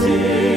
see.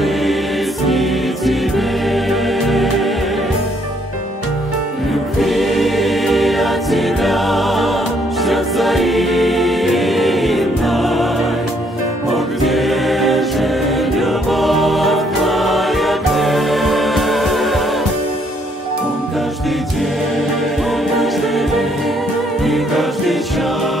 because we chose.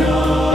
shine.